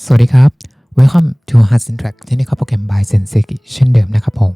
สวัสดีครับ Welcome to Hard Syntax ที่นี่ครับโปรแกรม by Sensei เช่นเดิมนะครับผม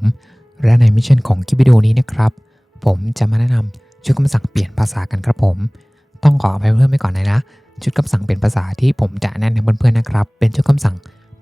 และในมิชชั่นของคลิปวิดีโอนี้นะครับ ผมจะมาแนะนำชุดคำสั่งเปลี่ยนภาษากันครับผม ต้องขออภัยเพื่อนๆไปก่อนเลยนะ ชุดคำสั่งเปลี่ยนภาษาที่ผมจะแนะนำเพื่อนๆนะครับ เป็นชุดคำสั่ง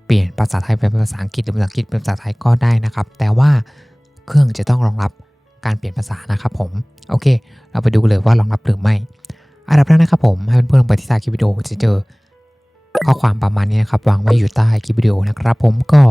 เปลี่ยนภาษาไทยเป็นภาษาอังกฤษหรือภาษาอังกฤษเป็นภาษาไทยก็ได้นะครับ แต่ว่าเครื่องจะต้องรองรับการเปลี่ยนภาษานะครับผม โอเค เราไปดูเลยว่ารองรับหรือไม่ อันดับแรกนะครับผมให้เพื่อนๆลงไปที่ใต้คลิปวิดีโอจะเจอ ข้อความประมาณนี้นะครับวางไว้อยู่ใต้คลิปวิดีโอนะครับผมก็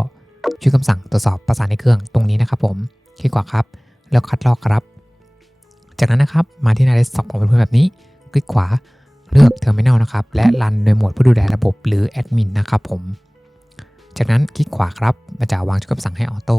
ชื่อคำสั่งตรวจสอบภาษาในเครื่องตรงนี้นะครับผมคลิกขวาครับ แล้วคัดลอกครับ จากนั้นนะครับมาที่หน้าเดสก์ท็อปของเพื่อนๆแบบนี้ คลิกขวาเลือก Terminal นะครับ และรันโดยโหมดผู้ดูแลระบบหรือแอดมินนะครับผม จากนั้นคลิกขวาครับมันจะวางชุดคำสั่งให้ออโต้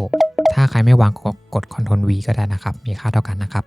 ถ้าใครไม่วางกดกด Ctrl V ก็ได้นะครับ มีค่าเท่ากันนะครับ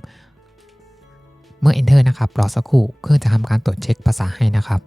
เมื่อ Enter นะครับรอสักครู่เครื่องจะทำการตรวจเช็คภาษาให้นะครับ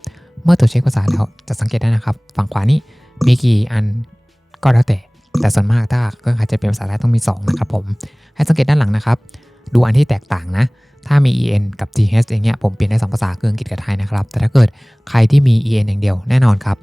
เมื่อตรวจเช็คภาษาแล้วจะสังเกตได้นะครับ ฝั่งขวานี้มีกี่อันก็แล้วแต่ แต่ส่วนมากถ้าเครื่องหายใจเป็นภาษาไทยต้องมี 2 นะครับผม ให้สังเกตด้านหลังนะครับ ดูอันที่แตกต่างนะ ถ้ามี en กับ th อย่างเงี้ยผมเปลี่ยนได้ 2 ภาษาคืออังกฤษกับไทยนะครับ แต่ถ้าเกิดใครที่มี en อย่างเดียวแน่นอนครับ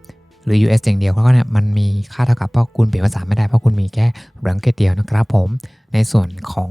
หรือ us อย่างเดียวก็เนี่ยมันมีค่าเท่ากับเพราะคุณเปลี่ยนภาษาไม่ได้เพราะคุณมีแค่รังเกตเดียวนะครับผมในส่วนของ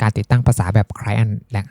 การติดตั้งภาษาแบบ client และ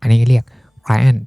อันนี้เรียก client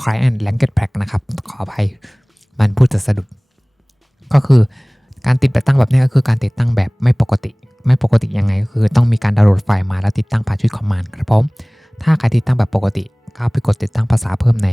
client language pack นะครับ ขออภัย มันพูดจะสะดุด ก็คือการติดตั้งแบบนี้ก็คือการติดตั้งแบบไม่ปกติ ไม่ปกติยังไงก็คือต้องมีการดาวน์โหลดไฟล์มาแล้วติดตั้งผ่านชุดคอมมานด์ครับผมถ้าใครติดตั้งแบบปกติก็ไปกดติดตั้งภาษาเพิ่มใน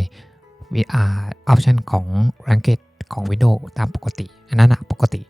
ออปชันของ language ของ Windows ตามปกติ อันนั้นอะปกติ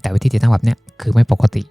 แต่วิธีติดตั้งแบบเนี้ยคือไม่ปกติ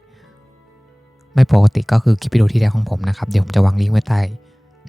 ไม่ปกติก็คือคลิปวิดีโอที่แล้วของผมนะครับ เดี๋ยวผมจะวางลิงก์ไว้ใต้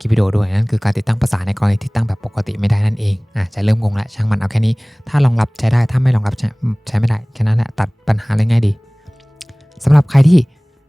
คลิปวิดีโอด้วยนั่นคือการติดตั้งภาษาในกรณีที่ตั้งแบบปกติไม่ได้นั่นเองอะจะเริ่มงงละช่างมันเอาแค่นี้ ถ้ารองรับใช้ได้ถ้าไม่รองรับใช้ใช้ไม่ได้แค่นั้นแหละตัดปัญหาเลยง่ายดีสำหรับใครที่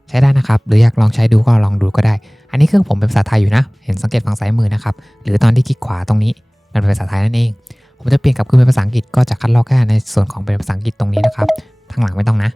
ใช้ได้นะครับ หรืออยากลองใช้ดูก็ลองดูก็ได้ อันนี้เครื่องผมเป็นภาษาไทยอยู่นะ เห็นสังเกตฝั่งซ้ายมือนะครับ หรือตอนที่คลิกขวาตรงนี้มันเป็นภาษาไทยนั่นเอง ผมจะเปลี่ยนกลับขึ้นเป็นภาษาอังกฤษก็จะคัดลอกแค่ในส่วนของเป็นภาษาอังกฤษตรงนี้นะครับทางหลังไม่ต้องนะ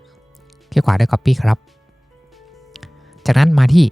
คลิกขวาด้วย copy ครับ จากนั้นมาที่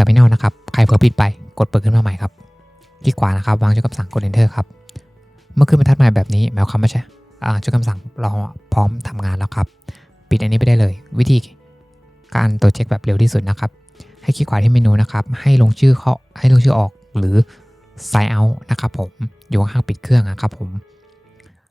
terminal นะครับ ใครเผลอปิดไป กดเปิดขึ้นมาใหม่ครับ คลิกขวานะครับ วางชุดคำสั่งกด enter ครับ เมื่อขึ้นบรรทัดใหม่แบบนี้หมายความว่าใช่อ่าชุดคำสั่งเราพร้อมทำงานแล้วครับ ปิดอันนี้ไปได้เลย วิธีการตรวจเช็คแบบเร็วที่สุดนะครับ ให้คลิกขวาที่เมนูนะครับ ให้ลงชื่อเข้าให้ลงชื่อออกหรือ sign out นะครับผม อยู่ข้างปิดเครื่องนะครับผม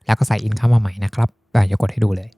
แล้วก็ใส่ in เข้ามาใหม่นะครับอะจะกดให้ดูเลย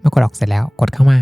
เมื่อกดออกเสร็จแล้วกดเข้ามา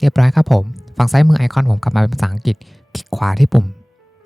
เรียบร้อยครับผม ฝั่งซ้ายมือไอคอนผมกลับมาเป็นภาษาอังกฤษ คลิกขวาที่ปุ่ม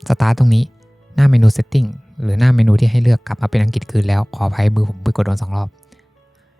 Start ตรงนี้ หน้าเมนู Setting หรือหน้าเมนูที่ให้เลือกกลับมาเป็นอังกฤษคืนแล้ว ขออภัยมือผมไปกดโดนสองรอบ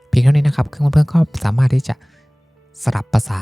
เพียงเท่านี้นะครับ เครื่องเพื่อนๆก็สามารถที่จะสลับภาษา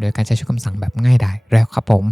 โดยการใช้ชุดคำสั่งแบบง่ายดายแล้วครับผม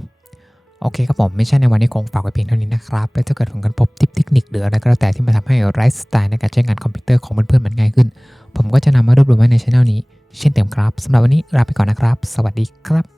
โอเคครับผม ไม่ใช่ในวันนี้คงฝากไว้เพียงเท่านี้นะครับ และถ้าเกิดผมกันพบทิปเทคนิคหรืออะไรก็แล้วแต่ที่มาทำให้ไลฟ์สไตล์ในการใช้งานคอมพิวเตอร์ของเพื่อนๆมันง่ายขึ้น ผมก็จะนำมารวบรวมไว้ในช่องนี้ เช่นเดิมครับสำหรับวันนี้ลาไปก่อนนะครับ สวัสดีครับ